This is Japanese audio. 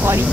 終わり。